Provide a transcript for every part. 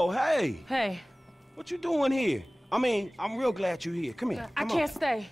Oh, hey. Hey, What you doing here? I mean, I'm real glad you're here. Come here. Uh, I come can't stay.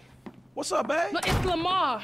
What's up, babe? No, it's Lamar.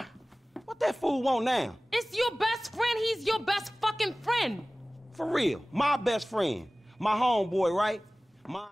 What that fool want now? It's your best friend. He's your best fucking friend. For real. My best friend. My homeboy, right? My...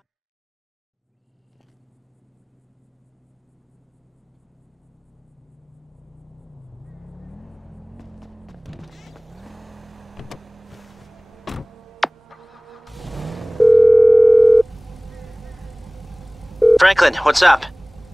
Franklin, what's up?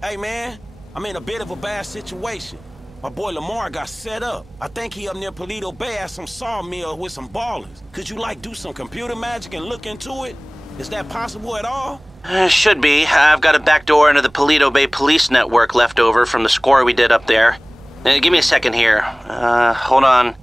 Hey, man. I'm in a bit of a bad situation. My boy Lamar got set up. I think he up near Paleto Bay at some sawmill with some ballers. Could you, like, do some computer magic and look into it? Is that possible at all? Uh, should be. I've got a back door into the Paleto Bay Police Network left over from the score we did up there. Uh, give me a second here. Uh, hold on.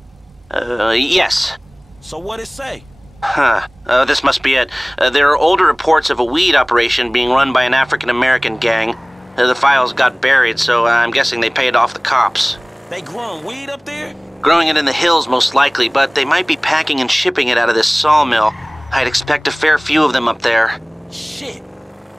Uh, yes. So what it say? Huh. Uh, this must be it. Uh, there are older reports of a weed operation being run by an African American gang. Uh, the files got buried, so I'm guessing they paid off the cops. They growing weed up there? Growing it in the hills, most likely, but they might be packing and shipping it out of this sawmill. I'd expect a fair few of them up there. Shit.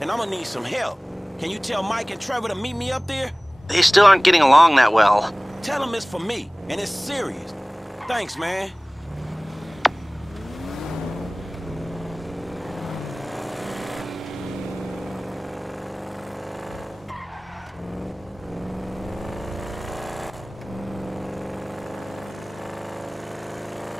And I'm gonna need some help. Can you tell Mike and Trevor to meet me up there? They still aren't getting along that well. Tell them it's for me, and it's serious. Thanks, man.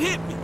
Hit me!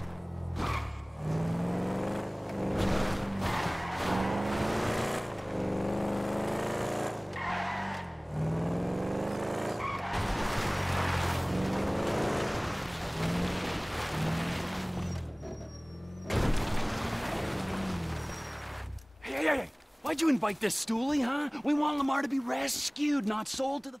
Why'd you invite this stoolie, huh? We want Lamar to be rescued, not sold to the...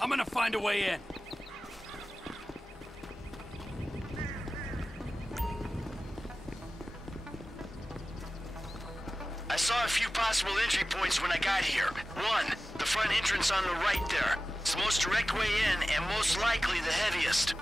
I'm gonna find a way in. I saw a few possible entry points when I got here. One, the front entrance on the right there. It's the most direct way in and most likely the heaviest.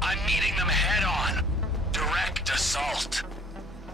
I'm meeting them head on. Direct assault.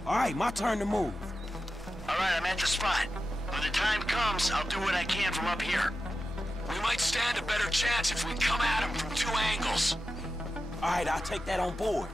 All right, my turn to move. All right, I'm at the spot. When the time comes, I'll do what I can from up here. We might stand a better chance if we come at them from two angles. All right, I'll take that on board.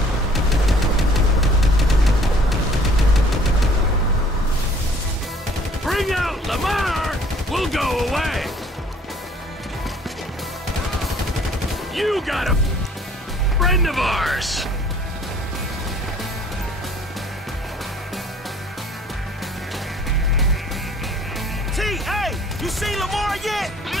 You seen Lamar yet?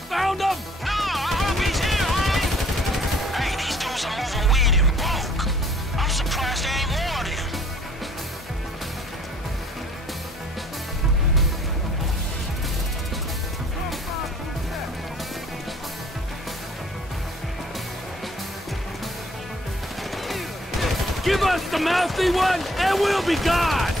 Mouthy one, and we'll be gone!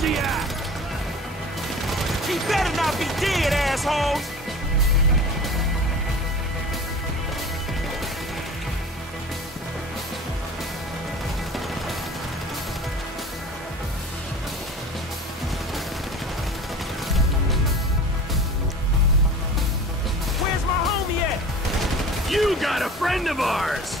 Friend of ours!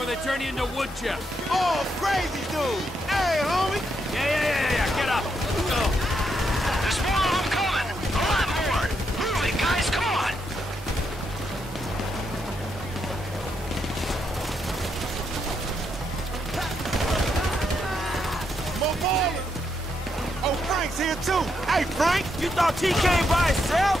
Frank's here too! Hey, Frank! You thought he came by himself?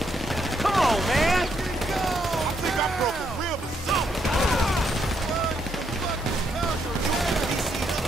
Come on, man. I think I broke a rib or something!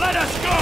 Let us go!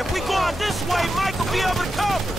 If we go out this way, Mike will be able to cover.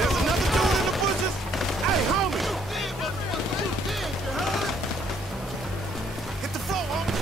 There's another dude in the bushes! Hey, homie! Hit the floor, homie!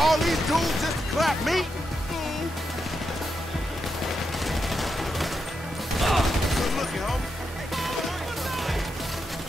All these dudes just clap me?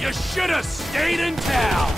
You should have stayed in town!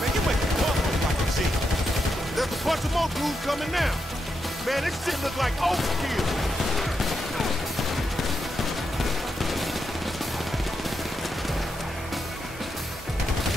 Man, you make me walk look like a G. There's a bunch of more dudes coming now. Man, this shit look like overkill.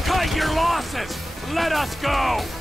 Cut your losses! Let us go!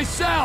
Myself!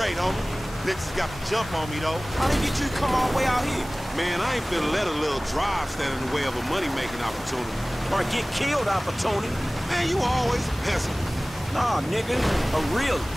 Straight, homie. Bitches got the jump on me, though. How they get you come all the way out here? Man, I ain't finna let a little drive stand in the way of a money-making opportunity. Or get killed opportunity? Man, you always a pessimist. Nah, nigga, a realist.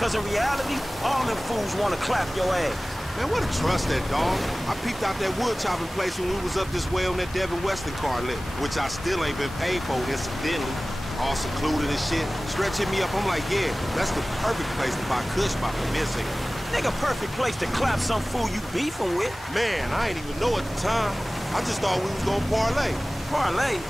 Cause in reality, all them fools wanna clap your ass. Man, what a trust that dog. I peeped out that wood chopping place when we was up this way on that Devin Weston car lit, which I still ain't been paid for, incidentally. All secluded and shit. Stretch hit me up, I'm like, yeah, that's the perfect place to buy Kush by the missing. Nigga, perfect place to clap some fool you beefing with. Man, I ain't even know at the time. I just thought we was gonna parlay. Parlay?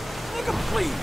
Nigga, please.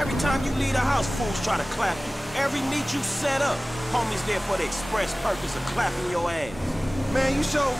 Every time you leave the house, fools try to clap you. Every meet you set up, homies there for the express purpose of clapping your ass. Man, you sure?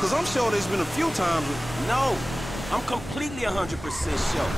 Cause I'm sure there's been a few times. No, I'm completely 100% sure.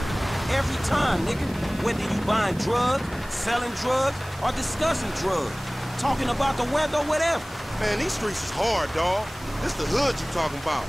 Every time, nigga. Whether you buying drugs, selling drugs, or discussing drugs. Talking about the weather, whatever. Man, these streets is hard, dawg. This the hood you talking about.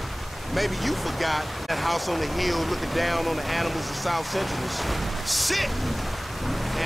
Maybe you forgot that house on the hill looking down on the animals in South Central and shit. Shit!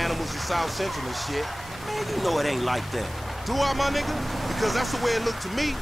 Animals in South Central and shit. Man, you know it ain't like that. Do I, my nigga? Because that's the way it looked to me.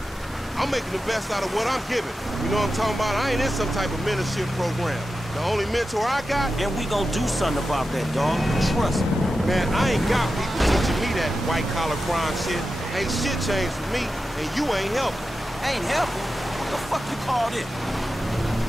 I'm making the best out of what I'm giving. You know what I'm talking about? I ain't in some type of mentorship program. The only mentor I got, And we gonna do something about that, dog. Trust me. man, I ain't got people teaching me that white-collar crime shit. Ain't shit changed for me, and you ain't helping. Ain't helping. What the fuck you called this?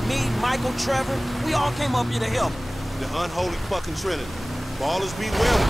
Me, Michael, Trevor, we all came up here to help. The unholy fucking trinity. Ballers be well.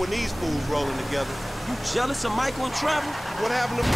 When these fools rolling together, You jealous of Michael and Trevor? what happened to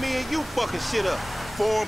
me and you fucking shit up?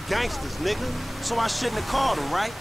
Gangsters, nigga. So I shouldn't have called him, right?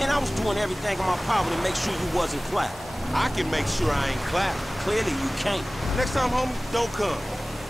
And I was doing everything in my power to make sure you wasn't clapped. I can make sure I ain't clapped. Clearly you can't. Next time, homie, don't come.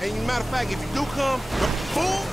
And matter of fact, if you do come, fool,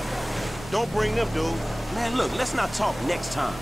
don't bring them, dude. Man, look, let's not talk next time.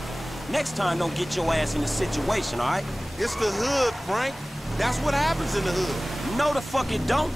Next time, don't get your ass in the situation, all right? It's the hood, Frank. That's what happens in the hood. No, the fuck it don't.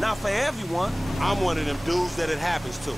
Not for everyone. I'm one of them dudes that it happens to.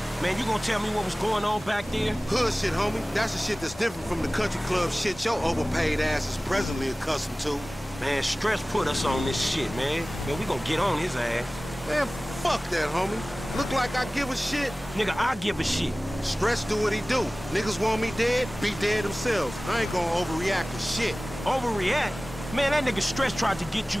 Man, you gonna tell me what was going on back there? Hood shit, homie. That's the shit that's different from the country club shit your overpaid ass is presently accustomed to. Man, Stretch put us on this shit, man. Man, we gonna get on his ass. Man, fuck that, homie. Look like I give a shit? Nigga, I give a shit. Stretch do what he do. Niggas want me dead, be dead themselves. I ain't gonna overreact to shit. Overreact? Man, that nigga Stretch tried to get you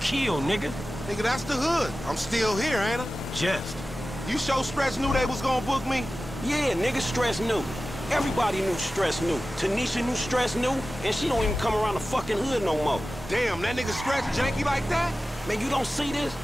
killed, nigga. Nigga, that's the hood. I'm still here, ain't I? Just. You show Stretch knew they was gonna book me? Yeah, nigga Stretch knew. Everybody knew Stretch knew. Tanisha knew Stretch knew, and she don't even come around the fucking hood no more. Damn, that nigga Stretch janky like that? Man, you don't see this?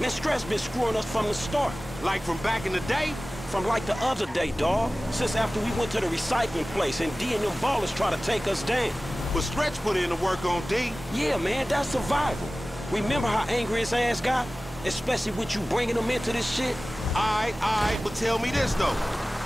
Man, Stretch been screwing us from the start. Like from back in the day? From like the other day, dawg. Since after we went to the recycling place and D and them ballers try to take us down. But Stretch put in the work on D. Yeah, man, that's survival. Remember how angry his ass got? Especially with you bringing them into this shit? Alright, alright, but tell me this, though.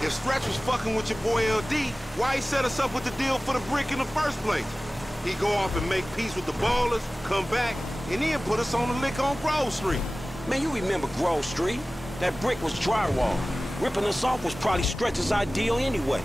If Stretch was fucking with your boy LD, why he set us up with the deal for the brick in the first place? He go off and make peace with the ballers, come back, and then put us on the lick on Grove Street. Man, you remember Grove Street? That brick was drywall. Ripping us off was probably Stretch's ideal anyway.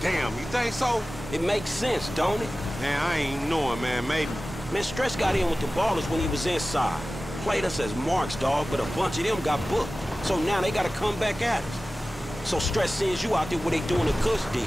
Damn, you think so? It makes sense, don't it? Man, I ain't knowing, man, maybe. Man, Stretch got in with the ballers when he was inside. Played us as marks, dog, but a bunch of them got booked. So now they gotta come back at us. So Stretch sends you out there where they doing the Kush deal.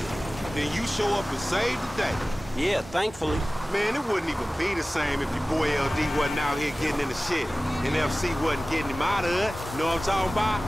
Then you show up and save the day. Yeah, thankfully. Man, it wouldn't even be the same if your boy LD wasn't out here getting in the shit. And FC wasn't getting him out of it. You know what I'm talking about?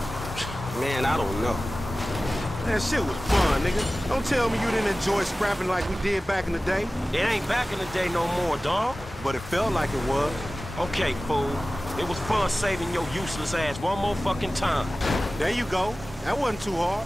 Man, I don't know. That shit was fun, nigga. Don't tell me you didn't enjoy scrapping like we did back in the day. It ain't back in the day no more, dog. But it felt like it was. Okay, fool. It was fun saving your useless ass one more fucking time. There you go. That wasn't too hard.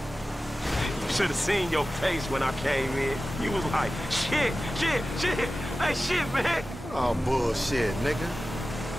You should have seen your face when I came in. You was like, shit, shit, shit. Hey, shit, man. Oh, bullshit, nigga.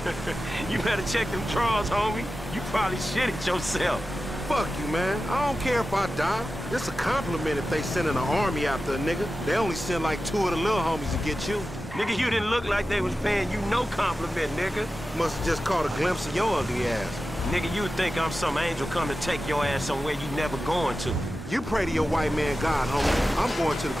you better check them drawers, homie. You probably shit it yourself. Fuck you, man. I don't care if I die. It's a compliment if they sending an army after a nigga. They only send like two of the little homies to get you. Nigga, you didn't look like they was paying you no compliment, nigga. Must have just caught a glimpse of your ugly ass. Nigga, you think I'm some angel come to take your ass somewhere you never going to. You pray to your white man God, homie. I'm going to the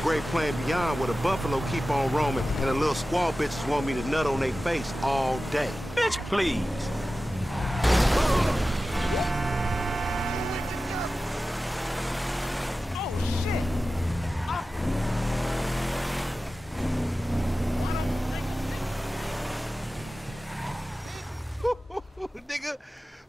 great plain beyond where the buffalo keep on roaming and the little squaw bitches want me to nut on their face all day. Bitch, please.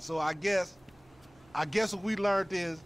So I guess, I guess what we learned is,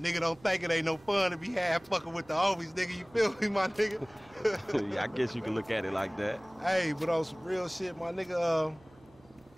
nigga don't think it ain't no fun to be half fucking with the homies, nigga. You feel me, my nigga? yeah, I guess you can look at it like that. Hey, but on some real shit, my nigga, uh,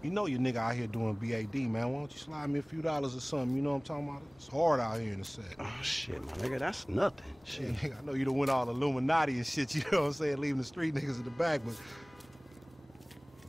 you know your nigga out here doing BAD, man. Why don't you slide me a few dollars or something? You know what I'm talking about? It's hard out here in the set. Oh, shit, my nigga, that's nothing. Shit. Yeah, I know you done went all Illuminati and shit, you know what I'm saying? Leaving the street niggas in the back, but...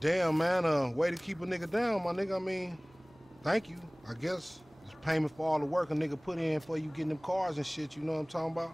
Damn, man, uh, way to keep a nigga down, my nigga. I mean, thank you, I guess. It's payment for all the work a nigga put in for you getting them cars and shit, you know what I'm talking about?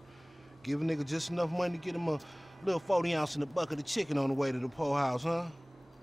Give a nigga just enough money to get him a little 40 ounce in a bucket of chicken on the way to the po house, huh?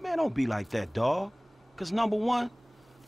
Man, don't be like that, dawg. Cause number one,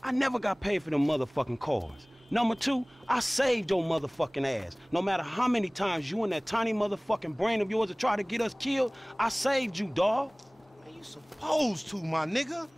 I never got paid for them motherfucking cars. Number two, I saved your motherfucking ass. No matter how many times you and that tiny motherfucking brain of yours have tried to get us killed, I saved you, dawg. Man, you supposed to, my nigga.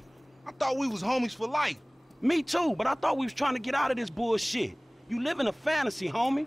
I thought we was homies for life. Me too, but I thought we was trying to get out of this bullshit. You live in a fantasy, homie.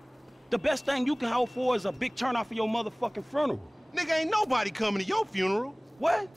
The best thing you can hope for is a big turnout for your motherfucking funeral. Nigga, ain't nobody coming to your funeral. What?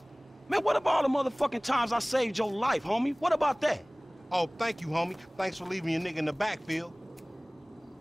Man, what about all the motherfucking times I saved your life, homie? What about that? Oh, thank you, homie. Thanks for leaving your nigga in the backfield.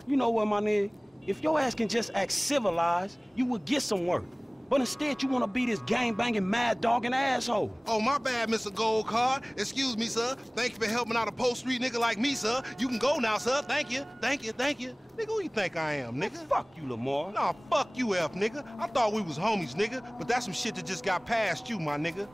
You know what, my nigga? If your ass can just act civilized, you would get some work. But instead, you want to be this gang-banging, mad-dogging asshole. Oh, my bad, Mr. Gold Card. Excuse me, sir. Thank you for helping out a post street nigga like me, sir. You can go now, sir. Thank you. Thank you. Thank you. Nigga, who you think I am, nigga? Fuck you, Lamar. Nah, fuck you, F, nigga. I thought we was homies, nigga. But that's some shit that just got past you, my nigga.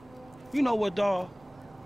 You know what, dawg?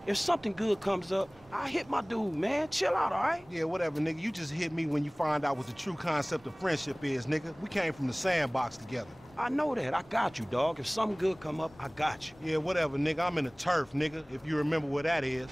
If something good comes up, I hit my dude, man. Chill out, all right? Yeah, whatever, nigga. You just hit me when you find out what the true concept of friendship is, nigga. We came from the sandbox together. I know that. I got you, dog. If something good come up, I got you. Yeah, whatever, nigga. I'm in the turf, nigga, if you remember where that is.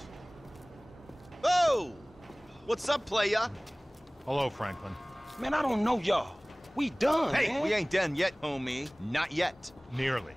Oh! What's up, playa? Hello, Franklin. Man, I don't know y'all. We done, Hey, man. we ain't done yet, homie. Not yet. Nearly.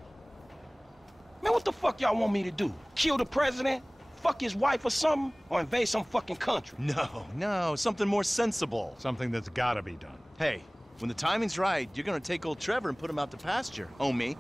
Man, what the fuck y'all want me to do? Kill the president? Fuck his wife or something? Or invade some fucking country? No, no, something more sensible. Something that's gotta be done. Hey, when the timing's right, you're gonna take old Trevor and put him out to pasture, oh, homie.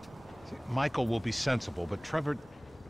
Michael will be sensible, but Trevor...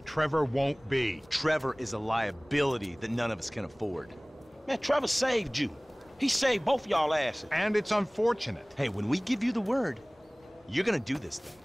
Trevor won't be. Trevor is a liability that none of us can afford. Man, Trevor saved you. He saved both y'all asses. And it's unfortunate. Hey, when we give you the word, you're gonna do this thing.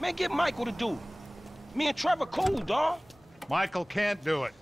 Man, get Michael to do it. Me and Trevor cool, dawg. Michael can't do it.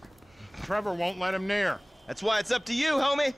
Trevor won't let him near. That's why it's up to you, homie.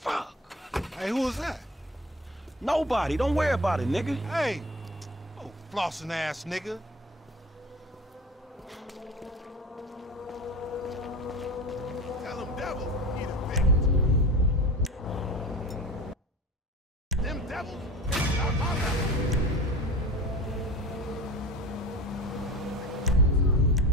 Fuck. Hey, who is that? Nobody. Don't worry about it, nigga. Hey! Oh, flossing ass nigga.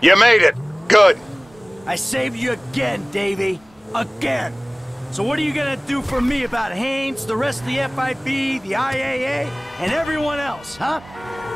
You made it. Good. I saved you again, Davy. Again. So what are you gonna do for me about Haines, the rest of the FIB, the IAA, and everyone else, huh?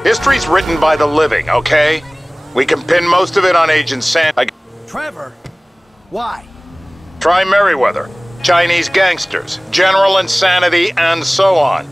History's written by the living, okay? We can pin most of it on Agent Sam. I... Trevor? Why? Try Merryweather, Chinese gangsters, general insanity, and so on.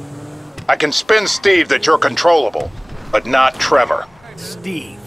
I can spin Steve that you're controllable, but not Trevor. Steve.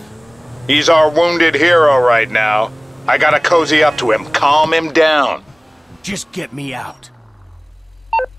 He's our wounded hero right now. I gotta cozy up to him, calm him down. Just get me out.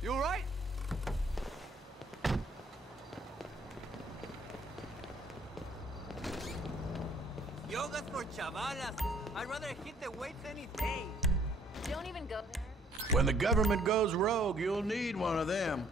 You alright? Yoga's for chavalas. I'd rather hit the weights any day. Don't even go there. When the government goes rogue, you'll need one of them.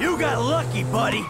You got lucky, buddy.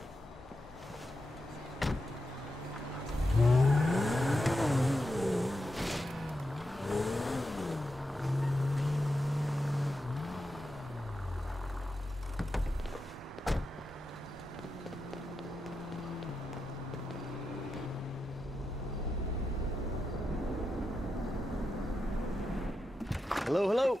Hello, hello.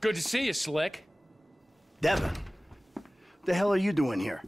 Good to see you, Slick. Devin, what the hell are you doing here?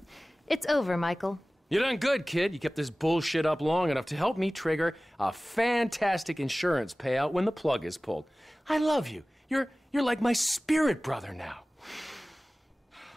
It's over, Michael. You done good, kid. You kept this bullshit up long enough to help me trigger a fantastic insurance payout when the plug is pulled. I love you. You're you're like my spirit brother now.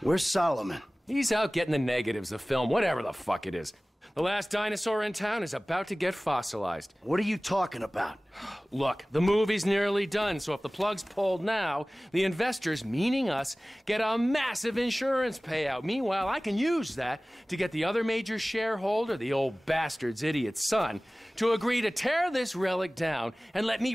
Where's Solomon? He's out getting the negatives of film, whatever the fuck it is. The last dinosaur in town is about to get fossilized. What are you talking about? Look, the movie's nearly done, so if the plug's pulled now, the investors, meaning us, get a massive insurance payout. Meanwhile, I can use that to get the other major shareholder, the old bastard's idiot son, to agree to tear this relic down and let me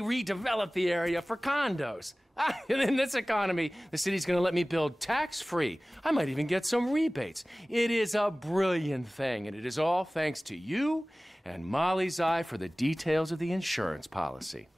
redevelop the area for condos. And in this economy, the city's gonna let me build tax free. I might even get some rebates. It is a brilliant thing, and it is all thanks to you and Molly's eye for the details of the insurance policy.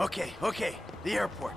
Okay, okay, the airport.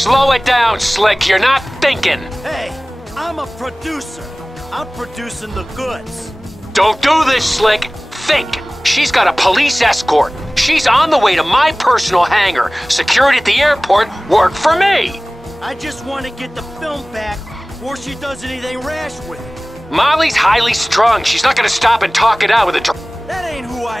Slow it down, Slick. You're not thinking. Hey, I'm a producer. I'm producing the goods. Don't do this, Slick. Think. She's got a police escort. She's on the way to my personal hangar. Security at the airport work for me. I just want to get the film back before she does anything rash with it. Molly's highly strung. She's not gonna stop and talk it out with a. That ain't who I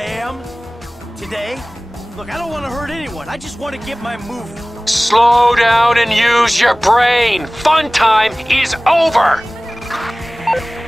am. Today, look, I don't want to hurt anyone. I just want to get my movie. Slow down and use your brain. Fun time is over.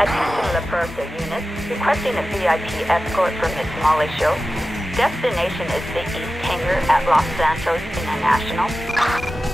Attention La Puerta unit, requesting a VIP escort from Miss Molly Show. Destination is the East Hangar at Los Santos International.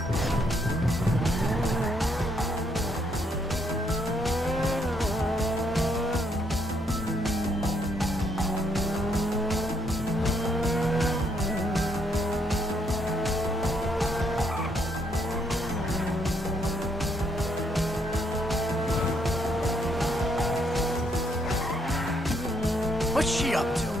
What's she up to?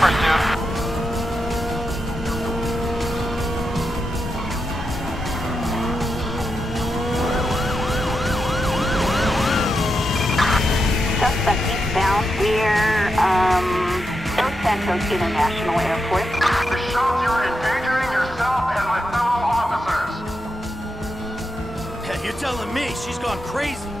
Telling me she's gone crazy.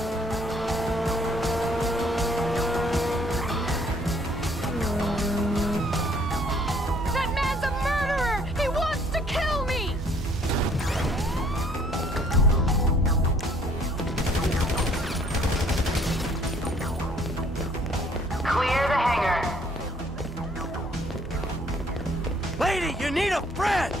Friend!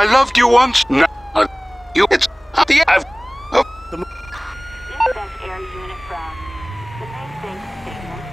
I loved you once. No, you. It's the. I've. Oh, Dispatch air unit from the main base statement.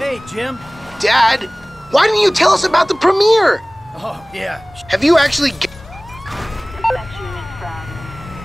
Hey, Jim. Dad, why didn't you tell us about the premiere? Oh, yeah. Have you actually. G- Dispatch unit from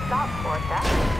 South Forza.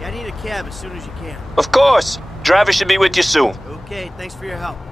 Yeah, I need a cab as soon as you can. Of course. Driver should be with you soon. Okay, thanks for your help.